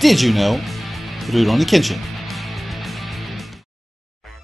Did you know? Rurouni Kenshin.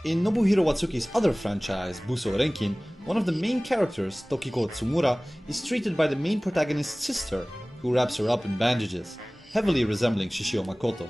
In Nobuhiro Watsuki's other franchise, Buso Renkin, one of the main characters, Tokiko Tsumura, is treated by the main protagonist's sister, who wraps her up in bandages, heavily resembling Shishio Makoto.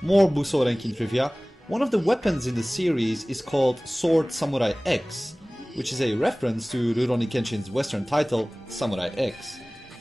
More Buso Renkin trivia, one of the weapons in the series is called Sword Samurai X, which is a reference to Rurouni Kenshin's western title, Samurai X.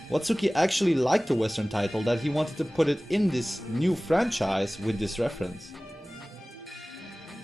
Watsuki actually liked the western title that he wanted to put it in this new franchise with this reference.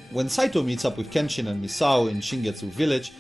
When Saito meets up with Kenshin and Misao in Shingetsu village,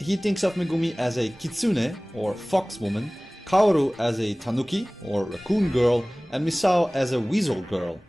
he thinks of Megumi as a kitsune, or fox woman, Kaoru as a tanuki, or raccoon girl, and Misao as a weasel girl.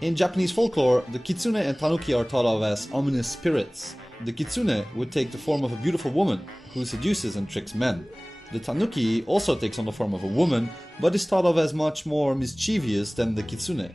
In Japanese folklore, the kitsune and tanuki are thought of as ominous spirits. The kitsune would take the form of a beautiful woman who seduces and tricks men. The tanuki also takes on the form of a woman, but is thought of as much more mischievous than the kitsune.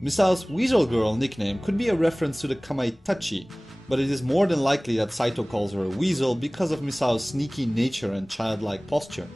Misao's Weasel Girl nickname could be a reference to the Kamaitachi, but it is more than likely that Saito calls her a weasel because of Misao's sneaky nature and childlike posture.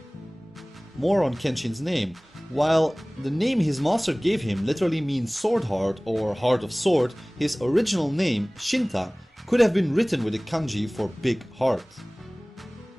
More on Kenshin's name. While the name his master gave him literally means sword heart or heart of sword, his original name, Shinta, could have been written with a kanji for big heart.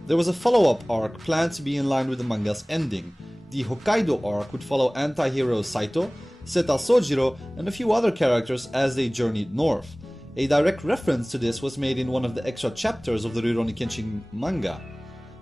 There was a follow-up arc planned to be in line with the manga's ending. The Hokkaido arc would follow anti-hero Saito, Seta Sojiro, and a few other characters as they journeyed north. A direct reference to this was made in one of the extra chapters of the Rurouni Kenshin manga,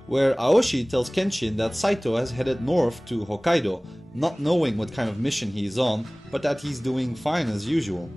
where Aoshi tells Kenshin that Saito has headed north to Hokkaido, not knowing what kind of mission he is on, but that he's doing fine as usual.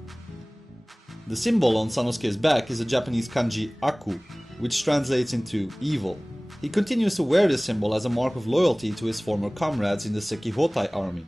The symbol on Sanosuke's back is a Japanese kanji aku, which translates into evil. He continues to wear this symbol as a mark of loyalty to his former comrades in the Sekihotai army,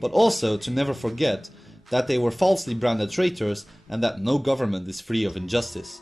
but also to never forget that they were falsely branded traitors and that no government is free of injustice.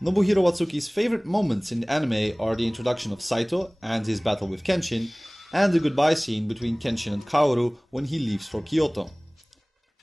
Nobuhiro Watsuki's favorite moments in the anime are the introduction of Saito and his battle with Kenshin, and the goodbye scene between Kenshin and Kaoru when he leaves for Kyoto.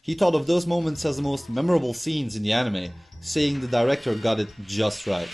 He thought of those moments as the most memorable scenes in the anime, saying the director got it just right.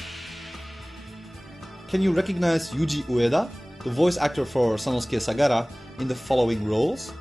Can you recognize Yuji Ueda, the voice actor for Sanosuke Sagara, in the following roles?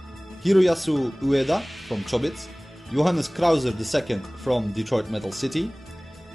Hiroyasu Ueda from Chobits, Johannes Krauser II from Detroit Metal City,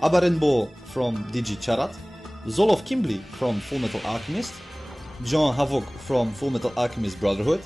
Abarenbo from Digi Charat, Zolf Kimblee from Full Metal Alchemist, John Havoc from Full Metal Alchemist Brotherhood,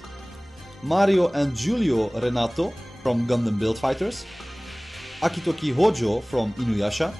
Mario and Giulio Renato from Gundam Build Fighters, Akitoki Hojo from Inuyasha,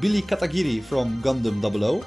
Billy Katagiri from Gundam 00,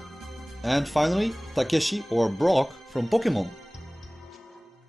and finally Takeshi or Brock from Pokemon.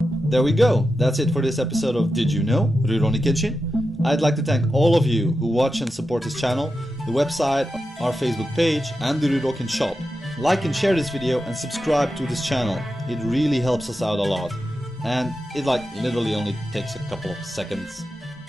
There we go. That's it for this episode of Did You Know? Rurouni Kenshin. I'd like to thank all of you who watch and support this channel, the website, our Facebook page, and the RuroKen shop. Like and share this video and subscribe to this channel. It really helps us out a lot. And it like literally only takes a couple of seconds.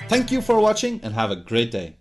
Thank you for watching and have a great day.